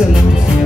excellent.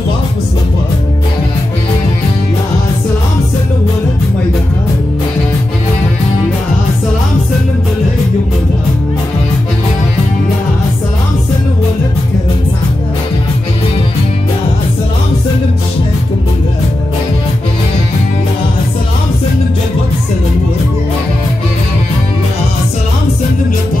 wonderful.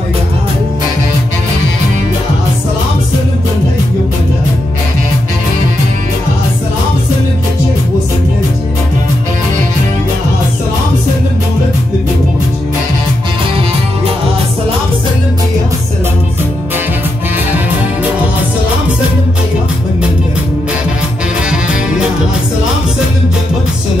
Salam, salam, salam, salam, salam, salam, salam, salam,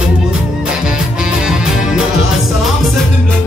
salam, salam, salam, salam